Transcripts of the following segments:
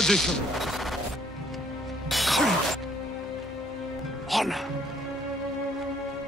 tradition, courage, honor.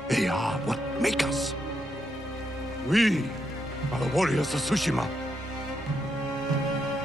They are what make us. We are the warriors of Tsushima.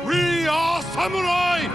We are samurai!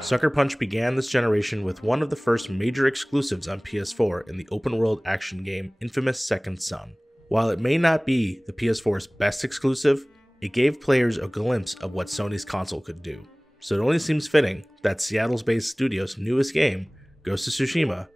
Sucker Punch began this generation with one of the first major exclusives on PS4 in the open world action game Infamous Second Son. While it may not be the PS4's best exclusive, it gave players a glimpse of what Sony's console could do. So it only seems fitting that Seattle's based studio's newest game, Ghost of Tsushima,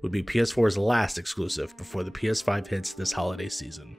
would be PS4's last exclusive before the PS5 hits this holiday season.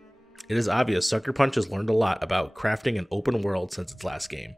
It is obvious Sucker Punch has learned a lot about crafting an open world since its last game.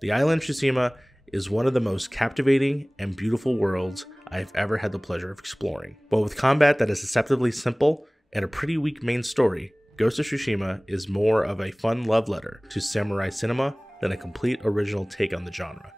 The island Tsushima is one of the most captivating and beautiful worlds I have ever had the pleasure of exploring. But with combat that is deceptively simple and a pretty weak main story, Ghost of Tsushima is more of a fun love letter to samurai cinema than a complete original take on the genre.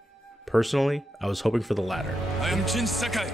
Personally, I was hoping for the latter. I am Jin Sakai,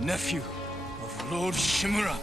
nephew of Lord Shimura.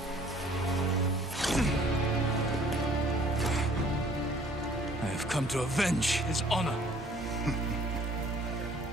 I have come to avenge his honor.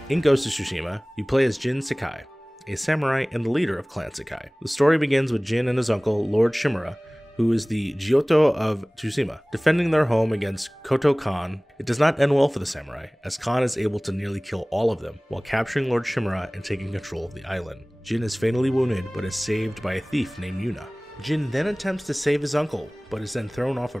In Ghost of Tsushima, you play as Jin Sakai, a samurai and the leader of Clan Sakai. The story begins with Jin and his uncle, Lord Shimura, who is the jito of Tsushima, defending their home against Khotun Khan. It does not end well for the samurai, as Khan is able to nearly kill all of them while capturing Lord Shimura and taking control of the island. Jin is fatally wounded but is saved by a thief named Yuna. Jin then attempts to save his uncle, but is then thrown off a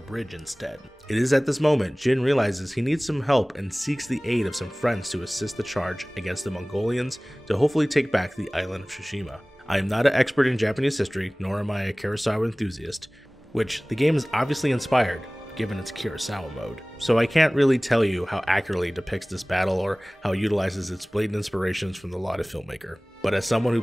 bridge instead. It is at this moment Jin realizes he needs some help and seeks the aid of some friends to assist the charge against the Mongolians to hopefully take back the island of Tsushima. I am not an expert in Japanese history, nor am I a Kurosawa enthusiast, which the game is obviously inspired, given its Kurosawa mode. So I can't really tell you how accurately depicts this battle or how it utilizes its blatant inspirations from the lauded filmmaker. But as someone who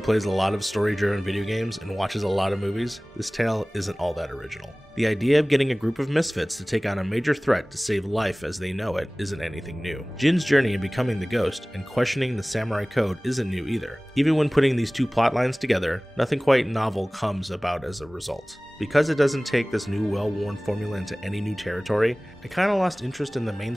plays a lot of story-driven video games and watches a lot of movies, this tale isn't all that original. The idea of getting a group of misfits to take on a major threat to save life as they know it isn't anything new. Jin's journey in becoming the ghost and questioning the samurai code isn't new either. Even when putting these two plot lines together, nothing quite novel comes about as a result. Because it doesn't take this new well-worn formula into any new territory, I kinda lost interest in the main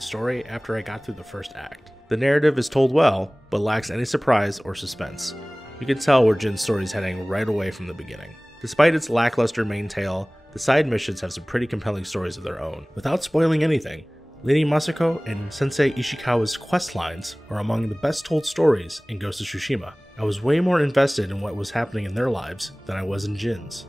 story after I got through the first act. The narrative is told well, but lacks any surprise or suspense. You can tell where Jin's story is heading right away from the beginning. Despite its lackluster main tale, the side missions have some pretty compelling stories of their own. Without spoiling anything, Lady Masako and Sensei Ishikawa's quest lines are among the best told stories in Ghost of Tsushima. I was way more invested in what was happening in their lives than I was in Jin's.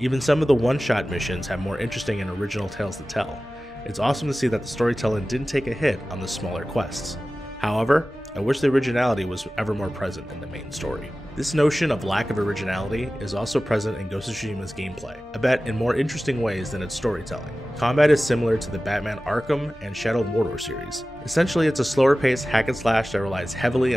Even some of the one-shot missions have more interesting and original tales to tell. It's awesome to see that the storytelling didn't take a hit on the smaller quests. However, I wish the originality was ever more present in the main story. This notion of lack of originality is also present in Ghost of Tsushima's gameplay, I bet in more interesting ways than its storytelling. Combat is similar to the Batman Arkham and Shadow of Mordor series. Essentially, it's a slower paced hack and slash that relies heavily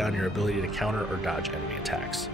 on your ability to counter or dodge enemy attacks.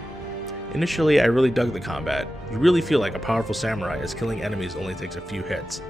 Initially, I really dug the combat. You really feel like a powerful samurai as killing enemies only takes a few hits.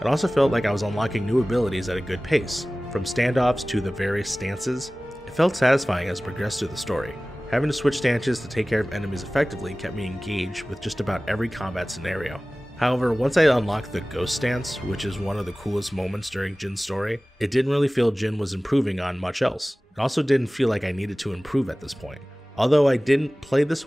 It also felt like I was unlocking new abilities at a good pace, from standoffs to the various stances, it felt satisfying as I progressed through the story. Having to switch stances to take care of enemies effectively kept me engaged with just about every combat scenario. However, once I unlocked the Ghost stance, which is one of the coolest moments during Jin's story, it didn't really feel Jin was improving on much else. It also didn't feel like I needed to improve at this point. Although I didn't play this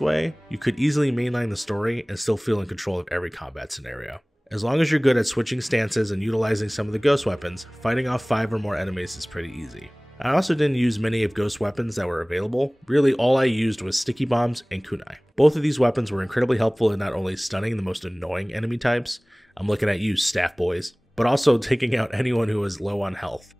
way, you could easily mainline the story and still feel in control of every combat scenario. As long as you're good at switching stances and utilizing some of the ghost weapons, fighting off 5 or more enemies is pretty easy. I also didn't use many of Ghost's weapons that were available. Really, all I used was sticky bombs and kunai. Both of these weapons were incredibly helpful in not only stunning the most annoying enemy types, I'm looking at you, staff boys, but also taking out anyone who was low on health.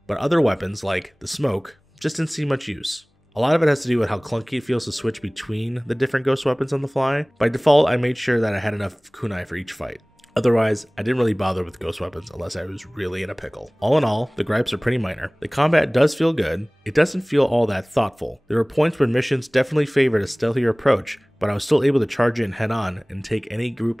But other weapons, like the smoke, just didn't see much use. A lot of it has to do with how clunky it feels to switch between the different ghost weapons on the fly. By default, I made sure that I had enough kunai for each fight. Otherwise, I didn't really bother with ghost weapons unless I was really in a pickle. All in all, the gripes are pretty minor. The combat does feel good. It doesn't feel all that thoughtful. There are points where missions definitely favored a stealthier approach, but I was still able to charge in head on and take any group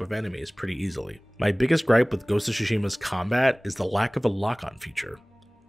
of enemies pretty easily. My biggest gripe with Ghost of Tsushima's combat is the lack of a lock-on feature.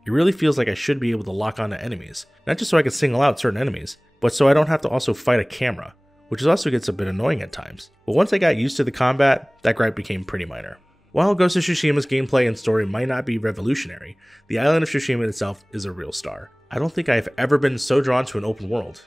It really feels like I should be able to lock onto enemies, not just so I can single out certain enemies, but so I don't have to also fight a camera which also gets a bit annoying at times. But once I got used to the combat, that gripe became pretty minor. While Ghost of Tsushima's gameplay and story might not be revolutionary, the island of Tsushima itself is a real star. I don't think I've ever been so drawn to an open world.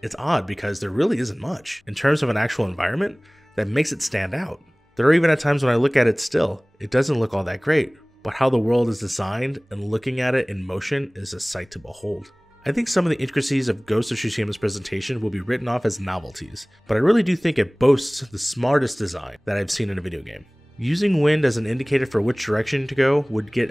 It's odd because there really isn't much, in terms of an actual environment, that makes it stand out. There are even at times when I look at it still, it doesn't look all that great, but how the world is designed and looking at it in motion is a sight to behold. I think some of the intricacies of Ghost of Tsushima's presentation will be written off as novelties, but I really do think it boasts the smartest design that I've seen in a video game. Using wind as an indicator for which direction to go would get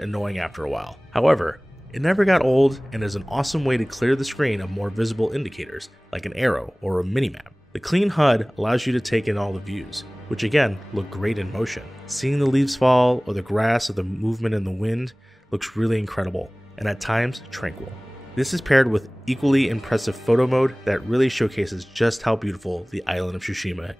annoying after a while. However, it never got old and is an awesome way to clear the screen of more visible indicators, like an arrow or a minimap. The clean HUD allows you to take in all the views, which again look great in motion. Seeing the leaves fall or the grass or the movement in the wind looks really incredible, and at times tranquil. This is paired with equally impressive photo mode that really showcases just how beautiful the island of Tsushima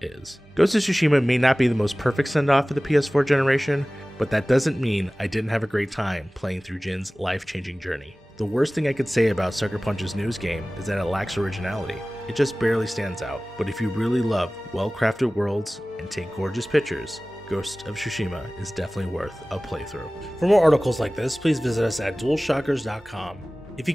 is. Ghost of Tsushima may not be the most perfect send off for the PS4 generation, but that doesn't mean I didn't have a great time playing through Jin's life changing journey. The worst thing I could say about Sucker Punch's news game is that it lacks originality. It just barely stands out, but if you really love well crafted worlds and take gorgeous pictures, Ghost of Tsushima is definitely worth a playthrough. For more articles like this, please visit us at dualshockers.com. If you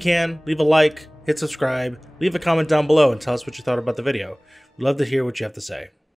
can, leave a like, hit subscribe, leave a comment down below, and tell us what you thought about the video. We'd love to hear what you have to say.